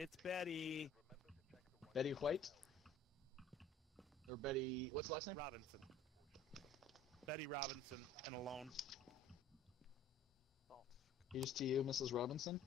It's Betty Betty White? Or Betty... What's the last name? Robinson. Betty Robinson and alone. Salt. Here's to you, Mrs. Robinson.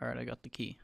All right, I got the key.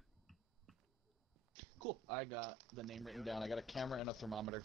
Cool. I got the name written down. I got a camera and a thermometer.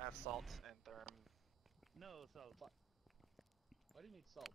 I have salt and therm. No, so Why do you need salt?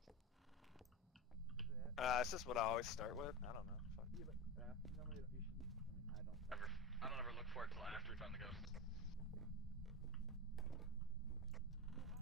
Uh, it's just what I always start with. I don't know. Fuck. Yeah, but, uh, normally you should, I mean, I don't. Ever. I don't ever look for it till after we found the ghost.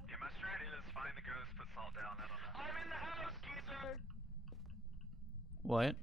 Yeah, my strat is find the ghost, put salt down. I don't know. I'm in the house, geezer. What?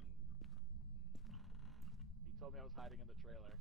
He told me I was hiding in the trailer.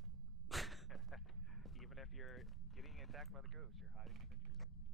Even if you're getting attacked by the ghost, you're hiding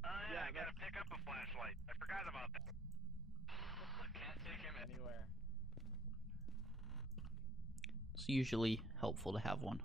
in the tree. Oh yeah, Yeah, I gotta pick up a flashlight. I forgot about that. Can't take him. Anywhere. It's usually helpful to have one.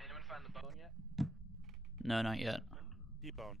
Anyone find the bone yet? No, not yet. T-bone.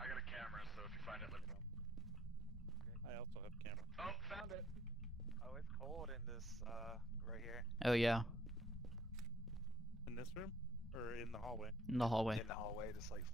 I got a camera, so if you find it, let me know. I also have camera. Oh, found it. Oh, it's cold in this, uh, right here. Oh yeah, In this room? Or in the hallway? in the hallway. In the hallway, this like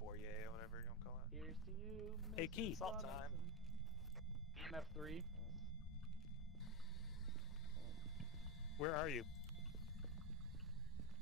foyer or whatever you want to call it. Here's to you, Mrs. Hey, Keith. Salt time. EMF three. Where are you?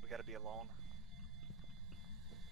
We gotta be alone.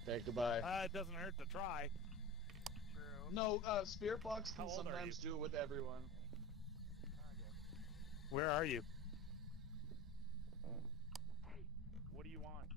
Okay, goodbye. Uh, it doesn't hurt to try. True. no, uh, Spirit Box can How old are sometimes do it with everyone. Where are you? What do you want?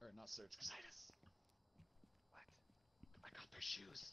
Or not search, Casitas. What? I got their shoes.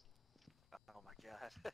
Oh my god.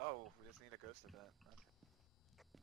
oh, we just need a ghost event.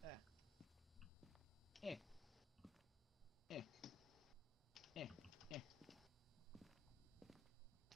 Okay. Eh. Eh. Eh. Eh.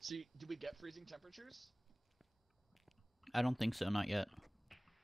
So, you, did we get freezing temperatures? I don't think so, not yet.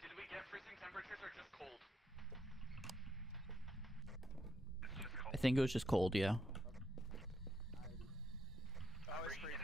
Did we get freezing temperatures or just cold? It's just cold. I think it was just cold, yeah. It's freezing.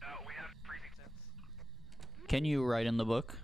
No, we have freezing Since Can you write in the book?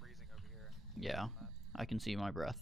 freezing over here. Yeah, I can see my breath.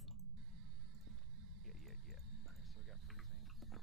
Yeah, yeah, yeah. Alright, so we got freezing.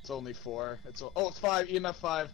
It's only four. It's o- oh, it's five. EMF five.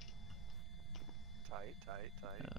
Tight, tight, tight. Uh,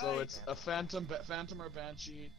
So it's a phantom, ba- phantom or banshee.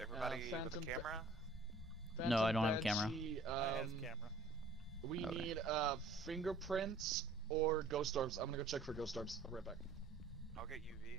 everybody with a ba- camera. Phantom, No, I don't have a camera. banshee, I has Um, camera. we Okay. need uh fingerprints or ghost orbs. I'm gonna go check for ghost orbs. I'll be right back. I'll get UV.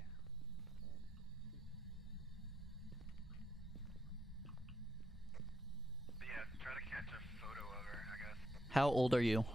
Yeah, try to catch a photo of her, I guess. How old are you?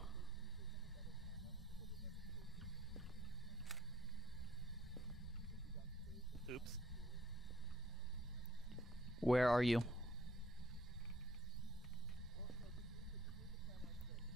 Where are you?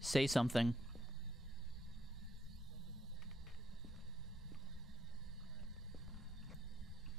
Say something.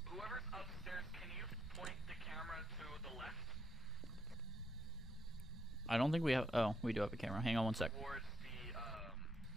Whoever's upstairs, can you point the camera to the left I don't think we have. Oh, we do have a camera. Hang on one sec. towards the um,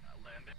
uh, landing?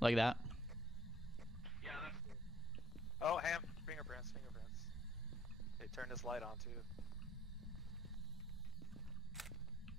Like that. Yeah, that's Oh, ham. Fingerprints, fingerprints. They turned this light on too.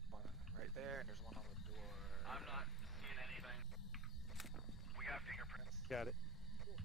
One right there, and there's one on the door. I'm not seeing anything. We got fingerprints. Got it. Cool.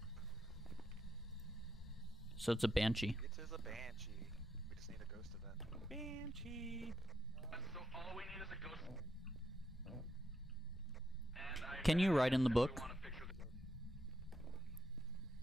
So it's a banshee. It is a banshee. We just need a ghost event. Banshee. So all we need is a ghost. And I Can you write in the if we book? want a picture of the ghost.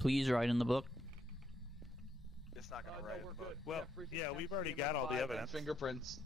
Please write in the book. It's not gonna Uh, no, write in the book. good. Well, have yeah, we've already got all the five, evidence. Fingerprints.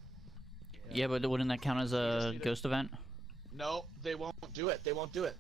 Yeah, but wouldn't that count as a need a- ghost event? No, they won't do it. They won't do it.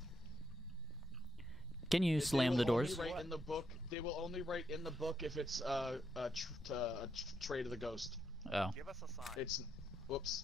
Can you They slam the doors? Only write in the book. They will only write in the book if it's uh, a, tr- t- a tr- trait of the ghost. Oh. Give us a sign. It's, whoops.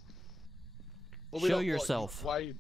we Show don't- well, yourself. why? You...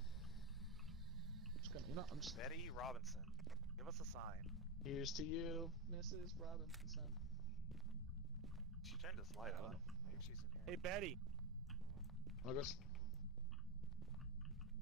Just gonna, you know, I'm just. Betty Robinson. Give us a sign. Here's to you, Mrs. Robinson. She turned this light on. Maybe she's in Hey. Betty. I'll go.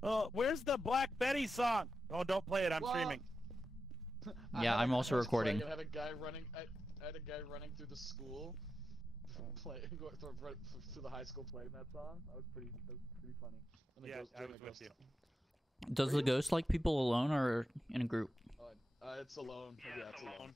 Oh, where's the Black Betty song? Oh, don't play it. I'm Well, streaming. Yeah, had a- I'm also recording. playing and had a guy running. I, I had a guy running through the school, playing going through, right through the high school playing that song. That was pretty. That was pretty funny. And Yeah, ghost- I was with ghost- you. Does the ghost like people alone or in a group? Uh, it's alone. Yeah, it's it's alone.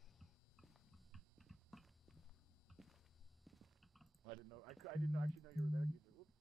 I didn't know. I, I didn't actually know you were there. Keeper. Whoops.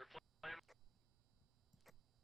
They're playing.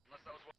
Unless that was what.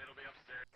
It'll be upstairs.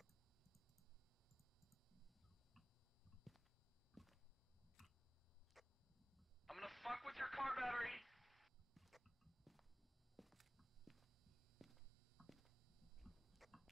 I'm gonna fuck with your car battery.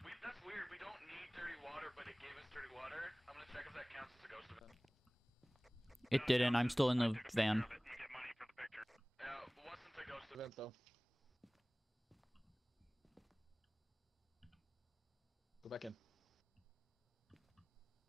We, that's weird. We don't need dirty water, but it gave us dirty water. I'm gonna check if that counts as a ghost event. It didn't. I'm still in the van. You get money for the picture. Yeah, it wasn't a ghost event. Event though. Go back in.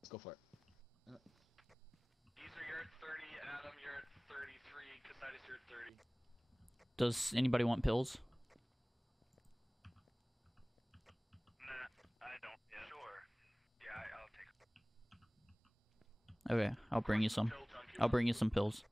Let's go for it. Geezer, you're at 30. Adam, you're at 33. Casitis, you're at 30. Does anybody want pills? Nah, I don't yet. Sure. Yeah, I, I'll take Okay, I'll bring you some. Pill junkie. I'll bring you some pills.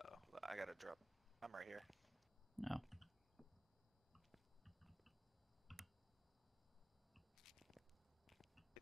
Oh, I gotta drop. I'm right here. No.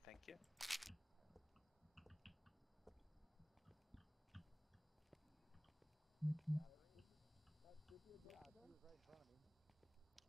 Thank you.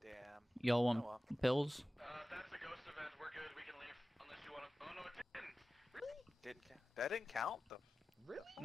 Damn. Y'all Oh want well. pills? Uh, that's a ghost event, we're good. We can leave. Unless you want to. Oh, no, it didn't. Really? Didn't that didn't count the Really?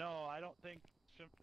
No, I don't think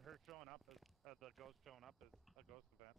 her showing up as uh, the ghost showing up is a ghost event.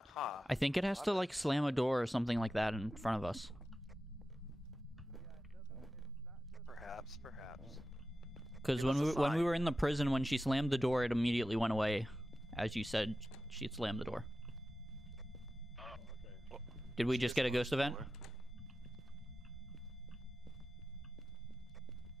huh. I think it has to like slam a door or something like that in front of us. Perhaps, perhaps. Because when we when we were in the prison, when she slammed the door, it immediately went away. As you said, she slammed the door. Oh, Okay. Did we just get a ghost event? door.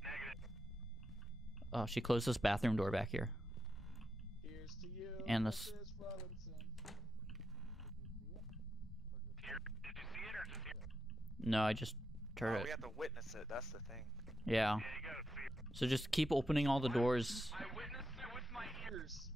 Negative. Oh, she closed this bathroom door back here. Here's to you, And the s- Mrs. Robinson. Here. Did you see it or just here? No, I just heard Oh, it. we have to witness it. That's the thing. Yeah. Yeah, you gotta see it. So just keep opening all the doors. I witnessed it with my ears.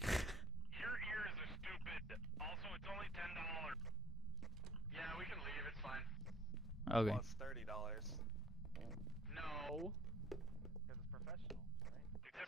Your ears are stupid. Also, it's only ten dollars. Yeah, we can leave. It's fine. Okay. Plus thirty dollars. No. Because it's professional, right? Except for Ambi's standing there alone. All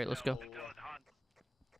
right, let's go. Until it hunts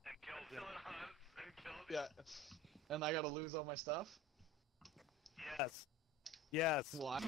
and kills Yeah. Until it hunts and kills Yeah. And I gotta lose all my stuff. Yes. Yes. What?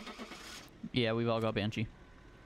Yeah, we've all got Banshee.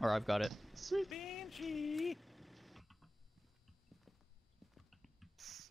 Or I've got it. Sweet. Banshee.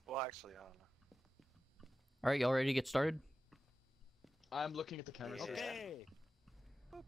Well, actually, I don't know. All right, y'all ready to get started? I'm looking at the camera. Yeah. system. Okay.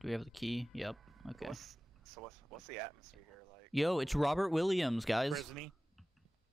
Do we have the key? Yep. Okay. What's, so what's what's the atmosphere here like? Yo, it's Robert Williams, guys. Prisony.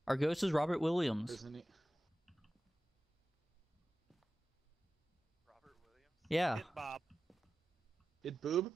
Our ghost is Robert Williams. Isn't? Robert Williams. Yeah. Hit Bob. It boob?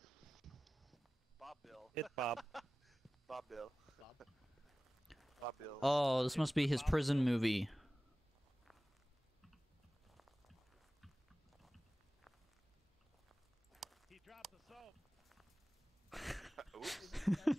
Bob Bill. Hit Bob. Bob Bill. Bob Bill. Oh, this must be his prison movie. he dropped the soap. Oops. Actually, if you go in the showers, you should- the showers all have their own soap.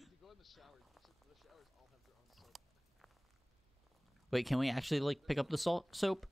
Wait, can we actually like pick up the salt soap?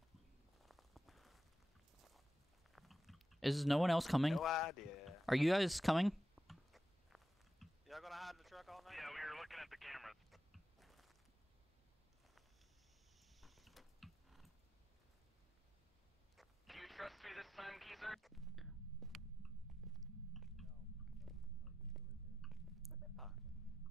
Is no one else coming? No idea. Are you guys coming?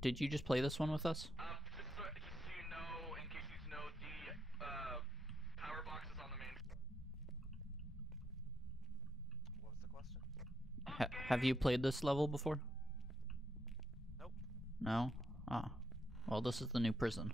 Did you just play this one with us? Um, just so, just so you know, in case you know, the uh, power box is on the main. What was the question? Ha have you played this level before? Nope. No. Ah. Well, this is the new prison.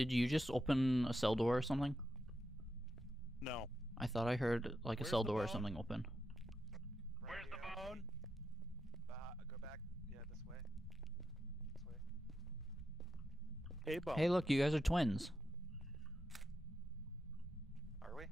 Did you just open a cell door or something? No. I thought I heard like a cell the door or something open. Right Where's the bone? Ba- go back. Yeah, this way. This way. Hey, bone. Hey, look, you guys are twins. Are we?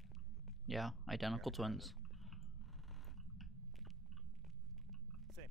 Yeah, identical twins. Same.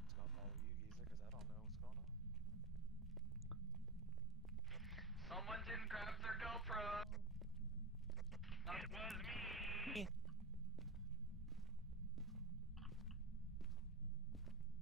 Just gonna follow you, geezer, because I don't know what's going on. Someone didn't grab their GoPro. Not It was me.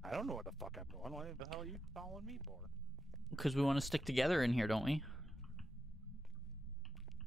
I don't know what the fuck I'm doing. What the hell are you following me for? Because we want to stick together in here, don't we?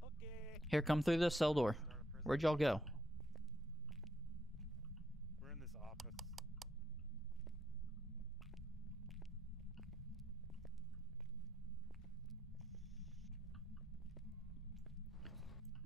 Okay. Here, come through the cell door. Start a prison. Where'd y'all go? We're in this office.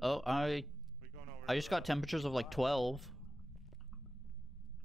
Oh, I We going over I just got temperatures of like 12.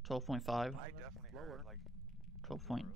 12.5. I definitely Lower. Heard 12 point.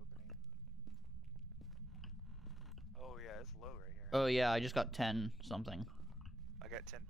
Oh yeah, it's low right here. Oh yeah, I just got 10 something. I got 10,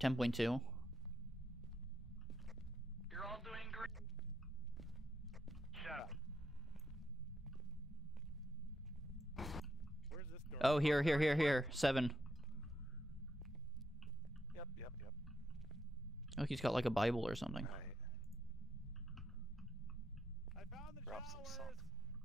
10.3. 10.2. You're all doing great. Shut up. Where's this door? Oh, here, here, here, here. 7. Yep, yep, yep. Oh, he's got like a Bible or something. Alright. I found the Drop some salt.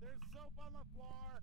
There's soap on the floor.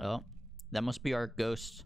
Oh, that must be our ghost.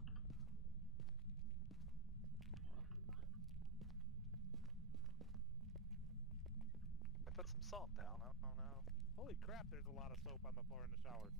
I put some salt down. I don't know. Holy crap! There's a lot of soap on the floor in the showers.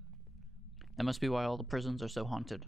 That must be why all the prisons are so haunted.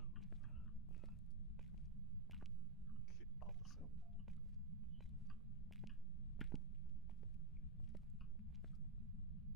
All the soap.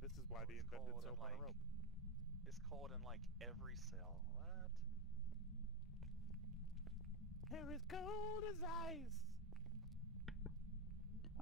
This is why Oh, they it's invented cold and soap on a like- rope. It's cold in like every cell. What? They're as cold as ice.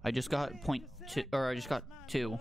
I just got point two, or I just got two. Yeah, me too. Right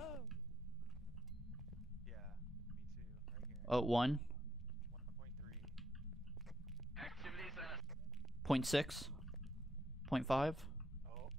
here. Oh, one, 1.3. Activities and point six, point five, Oh.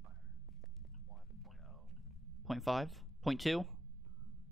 1.0. point five, point two.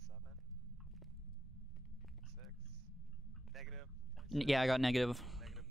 7. 6. Negative. N- 0.6, Yeah, I got negative. Negative.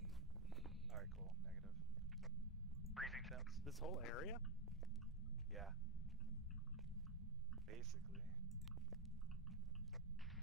Alright, cool. Negative. Freezing temps. This whole area? Yeah. Basically.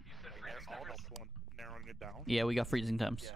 you said Like, freezing all the numbers. Helpful in narrowing it down. Yeah, we got freezing temps. Yes.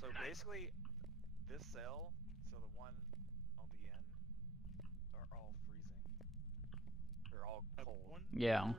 So basically, this cell, so the one on the end, are all freezing. They're all cold. Yeah. wonder-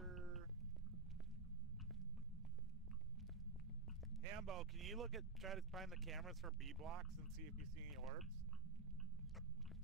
Hambo, can you look at try to find the cameras for B blocks and see if you see any orbs?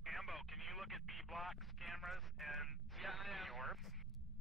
Hambo, can you look at B blocks cameras and see Yeah, if you see I any orbs?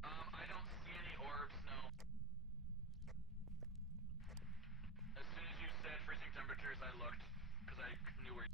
Um, I don't see any orbs, no. As soon as you said freezing temperatures, I looked, because I knew where.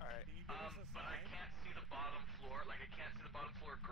Alright. Can you give Um, us a but I sign? can't see the bottom floor. Like I can't see the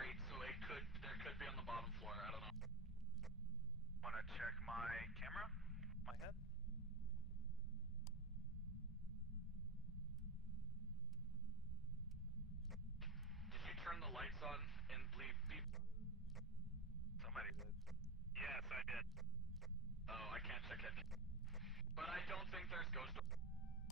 great, so it could there could be on the bottom floor. I don't know. Wanna check my camera?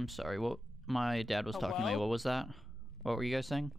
I'm sorry. What my dad was Hello? talking to me. What was that? What were you guys saying?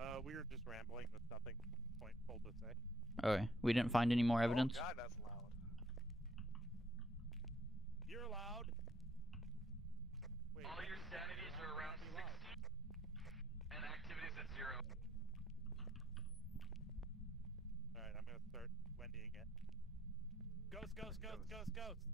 Uh, we were just rambling with nothing pointful to say. Okay. We didn't find any more oh, evidence. Oh God, that's loud. You're loud. Wait. All your sanities are around 60, and activities at zero. All right, I'm gonna start Wendying it. Ghost, ghost, ghost, ghost, ghost.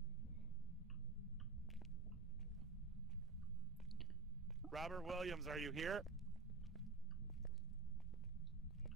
Robert Williams, are you here?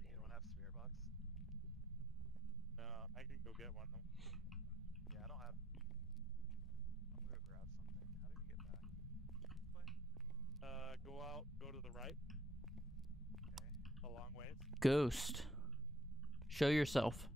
Anyone have spirit box? No, I can go get one. Yeah, I don't have. I'm gonna go grab something. How do you get back? Play? Uh, go out, go to the right, Okay. a long ways. Ghost. Show yourself.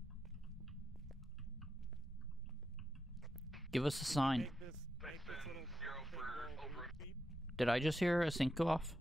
Give us a sign. Make this, make this Thanks, little Ben. Zero thing for go over- beep, beep. Did I just hear a sink go off?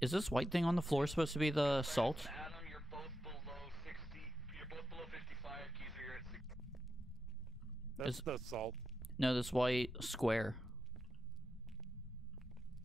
Is this white thing on the floor supposed to be the salt? Adam, you're both below 60. You're both below 55. Geezer, you're at 60. that's Is- the salt. No, this white square.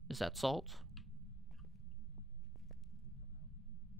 Is that salt?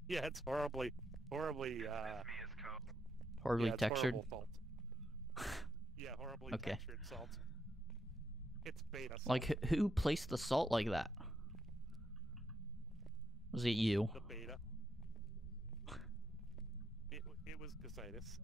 Yeah, it's horribly, horribly, uh, That's me as co. Horribly yeah, textured. horrible. Yeah, horribly Okay. textured salt. It's beta salt. Like, who placed the salt like that? Was it you? the beta. It, it was Casitis.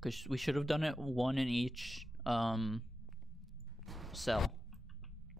Because we should have done it one in each um cell.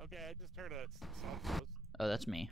Okay, I just heard a salt ghost. Oh, that's me.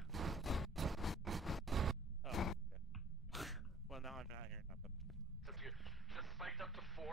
Oh, okay. well, now I'm not hearing nothing. It's up to you. Just spiked up to 4.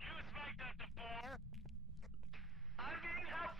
You spiked up to four. I'm getting help!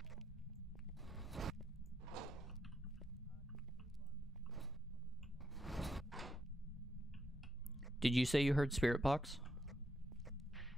Did you say you heard Spirit Box?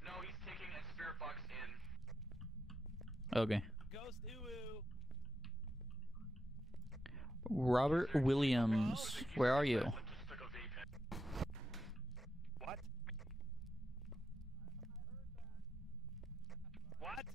No, he's taking a spirit box in. Okay. Ghost Uwu. Robert Williams, where are you? I just took a vape hit. What? What?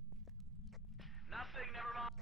Nothing, never mind.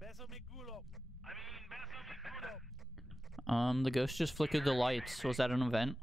Beso mi culo. I mean, beso mi culo. Um, the ghost just flickered the lights. Was that an event?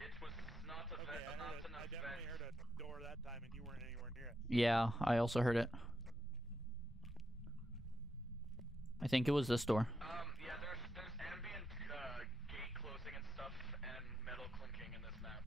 It was not heard Okay, I think it was this door. Um, yeah, there's there's ambient uh, gate closing and stuff and metal clinking in this map.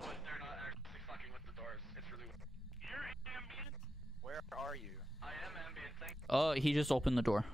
But they're not actually fucking with the doors. It's really weird. You're ambient. Where are you? I am ambient, thank you. Oh, he just opened the door.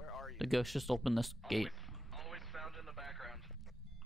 Where are you? The ghost just opened this gate. Always, always found in the background.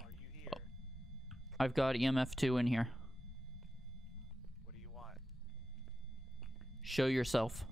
Are you here? I've got EMF 2 in here. What do you want? Show yourself.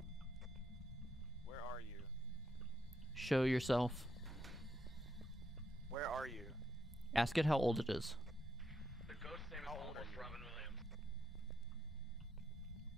Where are you? Show yourself. Where are you? Ask it how old it is. The ghost name is How old are almost you? Robin Williams.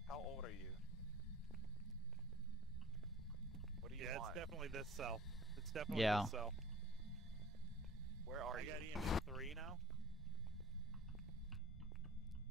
How old are you? What do you Yeah, want? it's definitely this cell. It's definitely Yeah. this cell. Where are I you? got EMF three now.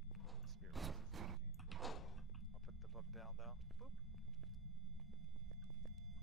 Spirit box is working. I'll put the book down though. Boop.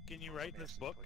Can you write in this should book?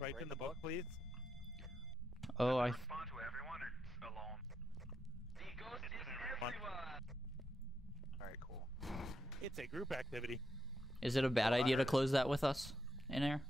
Place it. Write Write in the the book, book? please. Oh, I. respond to everyone or alone? The ghost is everyone. everyone. Alright, cool. It's a group activity. Is it a bad idea to close that with us in there?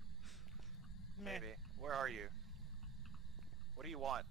Maybe. Where are you? What do you want?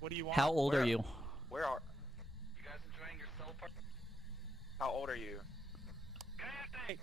What do you want? How old are Where- you? Where are? You guys enjoying your cell party? How old are you? Hey,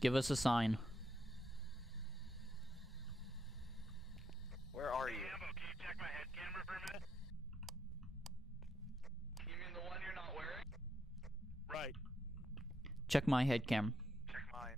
Give us a sign. Where are you? Ambo, can you check my head camera for a minute? You mean the one you're not wearing? Right. Check my head cam. Check mine.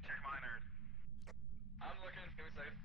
Check mine, nerd. I'm looking. Give me a second.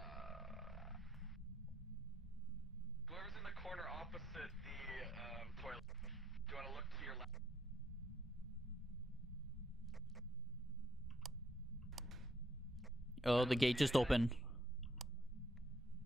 Uh, whoever's in the corner opposite the um, toilet. Do you want to look to your left? Oh, the gate just opened.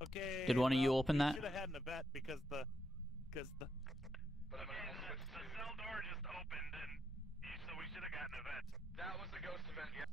Okay. Did one of you open that? Should have had an event because the, because the. But I'm gonna I'll switch to- cell door just opened, and you, so we should have gotten an event. That was the ghost event, yeah.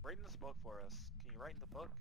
write in this book for us. Can you write in the book?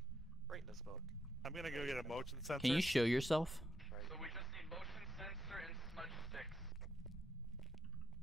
Write in this book. I'm gonna go get a motion sensor. Can you show yourself? Right. So we just need motion sensor and smudge sticks.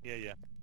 Yeah, yeah.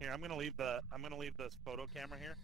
Here, I'm gonna leave the I'm gonna leave this photo camera here.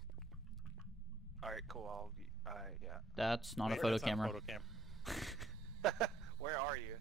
All right, cool. I'll be. Alright, yeah. That's not a photo that's not camera. Photo camera. Where are you?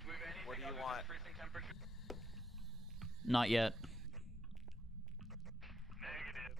Do we have What do you want? temperature? Not yet. Negative.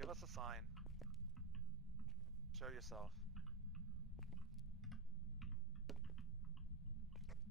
Give us a sign. Show yourself.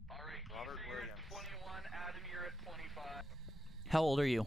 Alright, Robert so you're Williams. at 21, Adam, you're at 25. How old are you?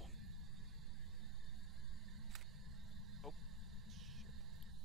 Oh.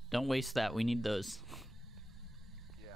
Don't waste that. We need those. Yeah.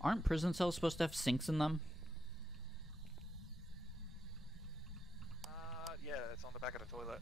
Aren't prison cells supposed to have sinks in them? Uh, yeah, it's on the back of the toilet.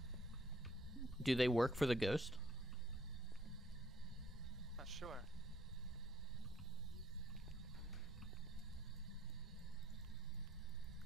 Do they work for the ghost? Not sure.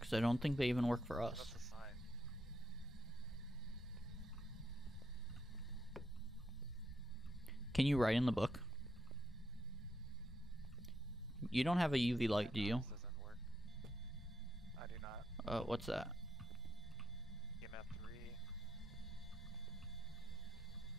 Because I don't think they even work for us. That's a sign. Can you write in the book? You don't have a UV light, do you? This doesn't work. I do not. Uh, what's that? EMF three.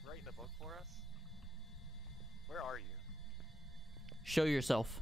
Write in the book for us. Where are you? Show yourself.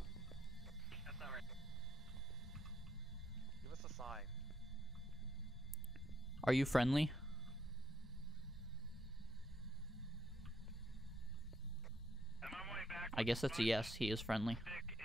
Are you friendly? I don't have a lighter. One of us can do give a lighter, I guess that's a yes. He is friendly. Yeah, I think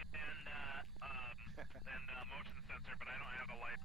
um, should do motion sensor, but I don't have a light.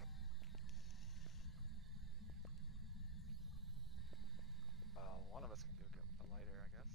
Well, one of us can go get a lighter, I guess.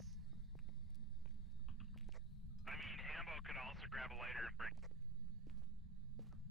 I mean, Ambo could also grab a lighter and bring.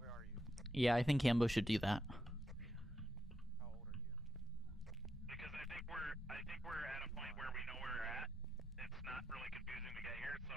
Where are you? Yeah, I think Hambo should do that. How old are you? Because I think we're I think we're at a point where we know where we're at. It's not really confusing to get here, so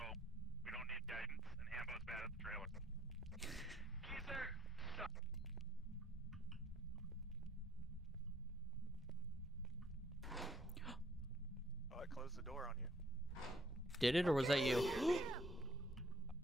we don't need guidance. And Ambo's bad at the trailer. Geezer! Stop. Oh, I closed the door on you. Did it, or was that you?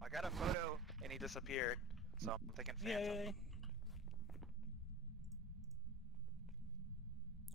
I got a photo and he disappeared, so I'm thinking phantom.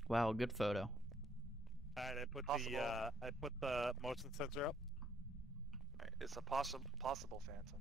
Wow, good photo. All right, I put Possible. the uh, I put the motion sensor up. Right, It's a possible possible phantom.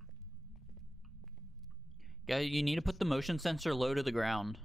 Yeah, you need to put the motion sensor low to the ground.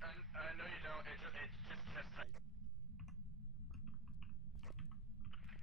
I, I know you don't. It just, it's just test type.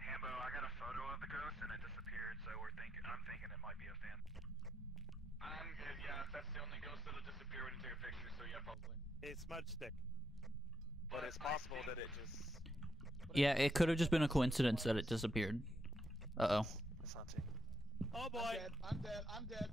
Hambo, I got a photo of the ghost and it disappeared, so we're thinking I'm thinking it might be a fan. I'm good. Yeah, that's the only ghost that'll disappear when you take a picture. So yeah, probably. A smudge stick. But But it's possible think- that it just Yeah, it could have just been a coincidence that it disappeared. Uh oh. Oh boy. I'm dead. I'm dead. I'm dead.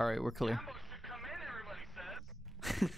All right, we're clear. Ambo in.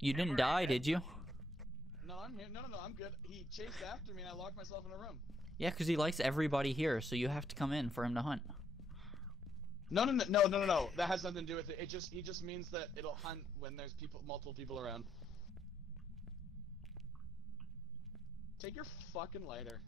You didn't die, did you? No, I'm here. No, no, no. I'm good. He chased after me, and I locked myself in a room. Yeah, because he likes everybody here, so you have to come in for him to hunt. No, no, no, no, no, no, no. That has nothing to do with it. It just, he just means that it'll hunt when there's people, multiple people around. Take your fucking lighter.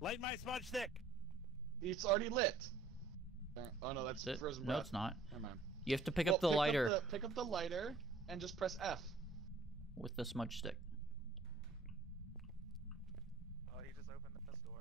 Light my smudge stick. It's already lit. Oh no, that's it? frozen No, bread. it's not. Never mind. You have to pick Well, up the lighter the- pick up the lighter and just press F. with the smudge stick. Oh, he just opened this door.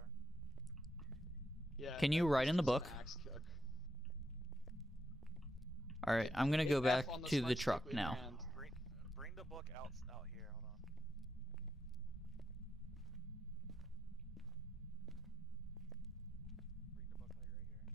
Yeah. Can you write in the book? All right, I'm gonna go back the to the truck now. Bring, bring the book out, out here. Hold on. Bring the book like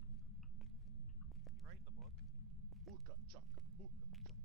right here. You write in the book. Hookah chuck, hookah chuck.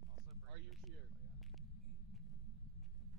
Also, bring Are you this- here?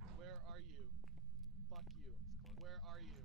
Oh, yeah. Where are you? Fuck you. It's close. Where are you?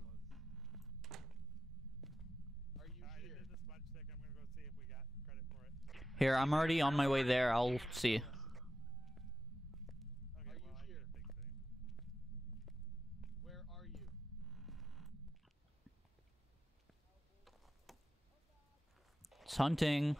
Are you Alright, I here? the smudge stick. I'm gonna go see if we got credit for it. Here, I'm already on my way there. I'll see. Okay, Are well, I here? think of. Where are you? It's hunting.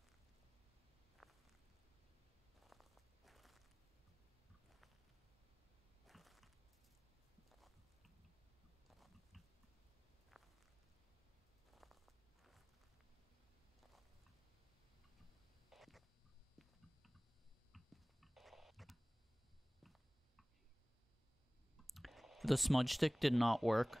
The smudge stick did not work.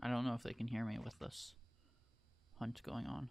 I don't know if they can hear me with this hunt going on.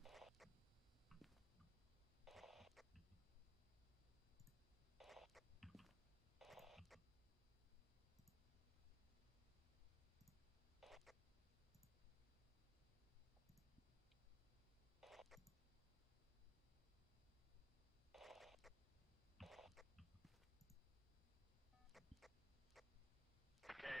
Okay.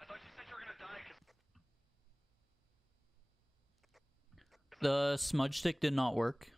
I thought you said you were gonna die 'cause The smudge stick did not work.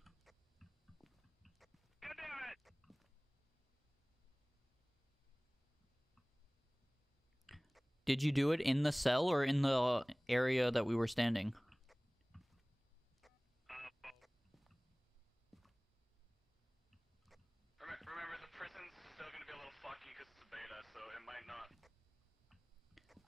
God damn it! Did you do it in the cell or in the area that we were standing? Uh, remember, remember the prison's still gonna be a little fucky because it's a beta, so it might not.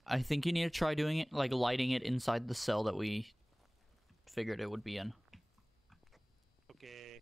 I think you need to try doing it, like lighting it inside the cell that we figured it would be in. Okay.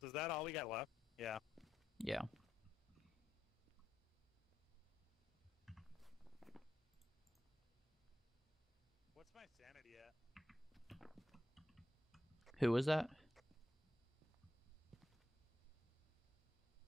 So is that all we got left? Yeah. Yeah. What's my sanity at? Who was that?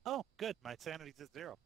Oh, good. My sanity's at zero.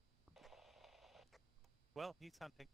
Well, he's hunting.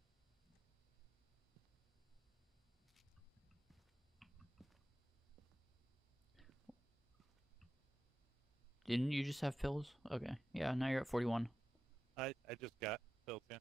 Didn't you just have pills? Okay. Yeah, now you're at 41. I I just got filled in.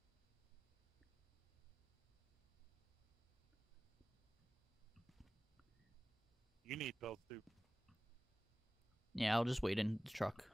You need pills too. Yeah, I'll just wait in the truck.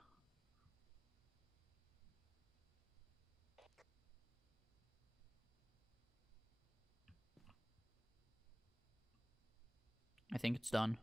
I think it's done.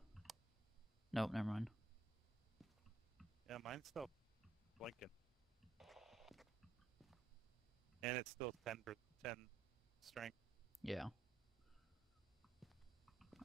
Nope, never mind. Yeah, mine's still blinking. And it's still 10 per 10 strength. Yeah.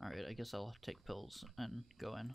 Alright, I guess I'll take pills and go in.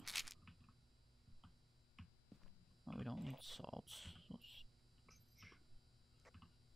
Oh, we don't need salt. Let's-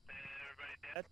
Everybody dead?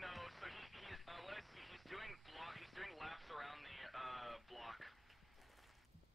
No, so he, he's uh, what I see, he's doing block, he's doing laps around the uh block.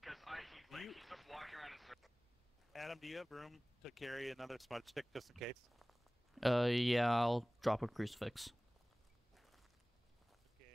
Cause I he like You- he's just walking around in circles. Adam, do you have room to carry another smudge stick just in case? Uh, yeah, I'll drop a crucifix. Okay.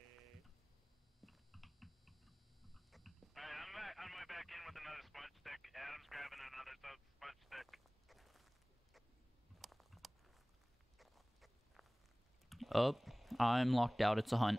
Alright, I'm back, on my way back in with another sponge stick. Adam's grabbing another su- sponge stick. Up. I'm locked out. It's a hunt.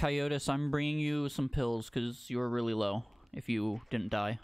Coyotes, I'm bringing you some pills because you were really low. If you didn't die.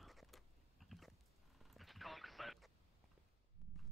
Call him Poseidon.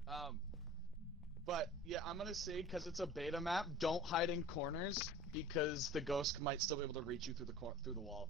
Um, but yeah, I'm gonna say because it's a beta map, don't hide in corners because the ghost might still be able to reach you through the cor- through the wall.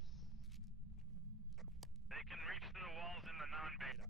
They can reach through the walls in the non-beta.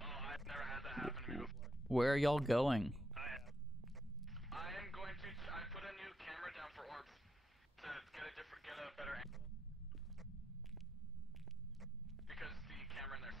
Oh, I've never had that happen to me before. Where are y'all going? I have. I am going to. I put a new camera down for orbs to get a different, get a better angle. Because the camera in there.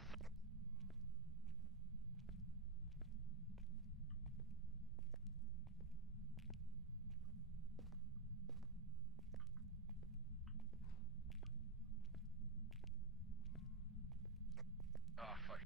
Oh fuck.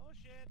Oh shit.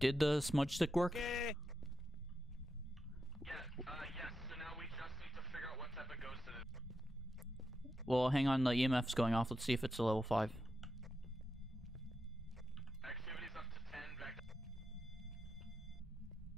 Did the smudge stick work? Okay. Uh, yes. So now we just need to figure out what type of ghost it is. Well, hang on, the EMF's going off. Let's see if it's a level 5. Activity's up to ten. Back.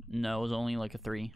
No, it was only like a 3.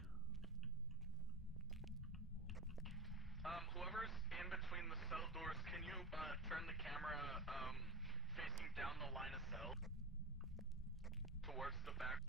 Um, whoever's in between the cell doors, can you uh, turn the camera um facing down the line of cell towards the back?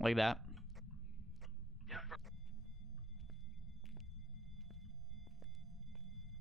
Like that.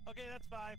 Okay, that's five.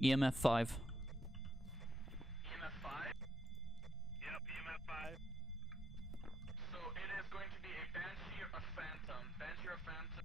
EMF 5. EMF five. Yep, EMF 5. So it is going to be a banshee, a phantom, banshee or phantom.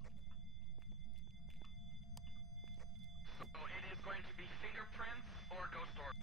So it is going to be fingerprints or ghost orb.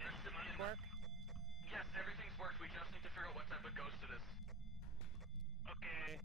There should be enough- Work. Yes, everything's worked. We just need to figure out what type of ghost it is. Okay.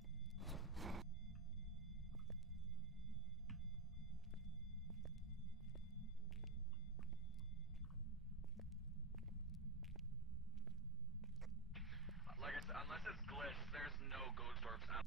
Like I said, unless it's glitched, there's no ghost orbs out.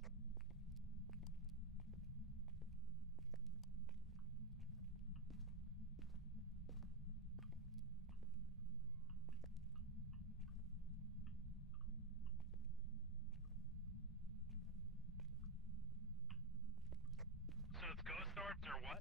So it's ghost orbs or what?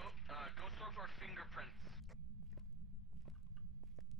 Go, uh, ghost orbs or fingerprints.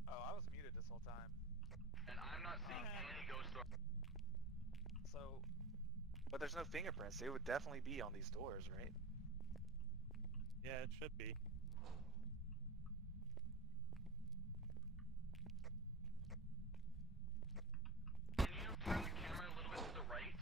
Oh, I was muted this whole time. And I'm not seeing Uh-huh. any ghost orbs. So, but there's no fingerprints. It would definitely be on these doors, right? Yeah, it should be. Can you turn the camera a little bit to the right?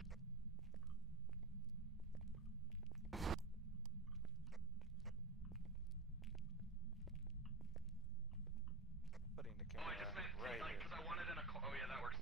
Putting the Oh, I camera just meant right like here. because I wanted in a. Co- oh yeah, that works.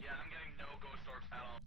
Yeah, I'm getting no ghost orbs at all.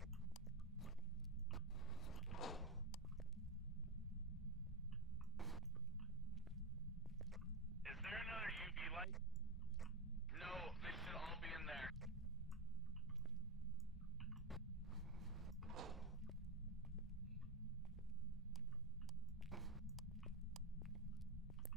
Is there another UV light? No, they should all be in there.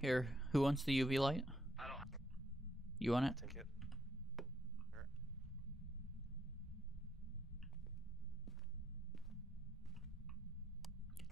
Here, who wants the UV light? I don't. You want it? Take it. Sure.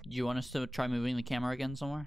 Do you want us to try moving the camera again somewhere?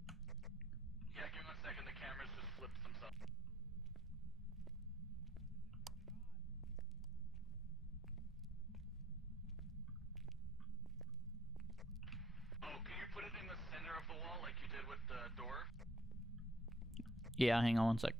Yeah, hang on one sec.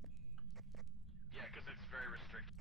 Yeah, because it's very restricted.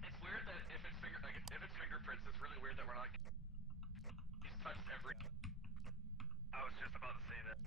It's weird that if it's finger like if it's fingerprints, it's really weird that we're not. He's touched every. I was just about to say that.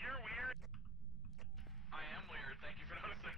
You're weird. I am weird. Thank you for noticing.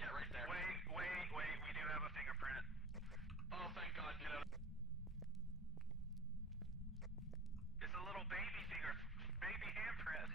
Yeah, right there. Wait, wait, wait. We do have a fingerprint. Oh, thank God. Get out. It's a little baby finger, baby handprint.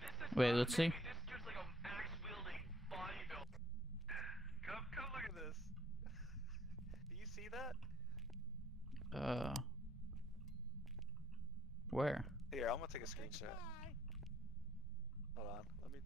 This is Wait, not let's see. baby, This dude's like a axe wielding bodybuilder. come, come look Look at this. Do you see that? Uh. Where? Here, I'm gonna take a screenshot. Hold on, let me.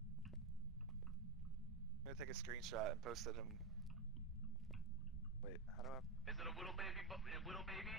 I'm gonna take a screenshot and post it in. Wait, how do I? Is it a little baby? bu- A little baby?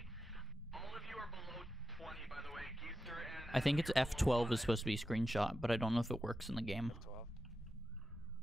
All of you are below 20, by the way. Geezer and. I think it's Adam, you're below F12 is supposed to be screenshot, but I don't know if it works in the game. F12.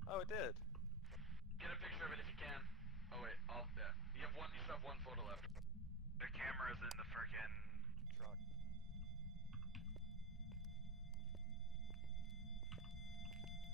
Oh, it did. Get a picture of it if you can. Oh wait, I'll. Yeah. You have one. You should have one photo left. the camera's in the frickin' Truck.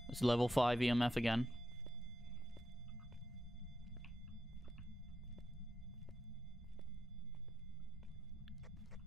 It's level 5 EMF again.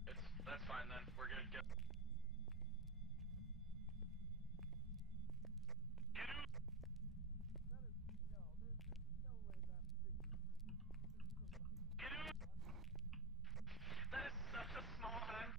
It's that's fine then. We're good. Get. That is such a small hand.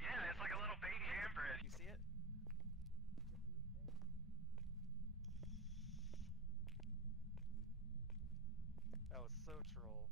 Yeah, it's like a little baby handprint. You see it? That was so troll.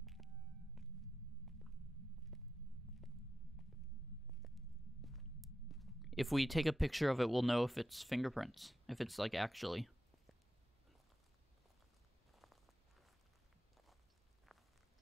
If we take a picture of it, we'll know if it's fingerprints. If it's like actually.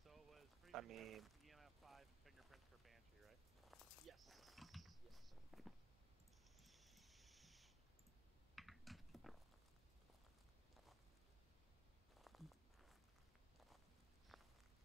So it was I freezing mean- EMF five and fingerprints for Banshee, right? Yes. Yes. Sir.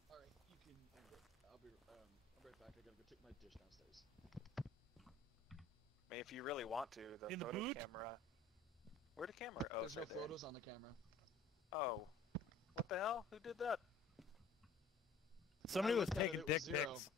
All right, you can. I'll be. Um, I'll be right back. I gotta go take my dish downstairs. I mean, if you really want to, the In the photo boot? camera. Where the camera? Oh, There's it's no right there. photos on the camera. Oh, what the hell? Who did that? Somebody was looked at it, taking it dick was zero. pics.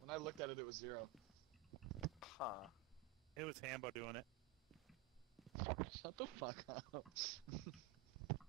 When I looked at it, it was zero. Huh. It was Hambo doing it. Shut the fuck up.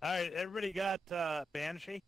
All right, everybody got uh, Banshee.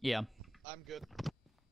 Yeah. I'm good.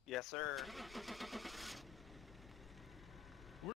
Yes, sir.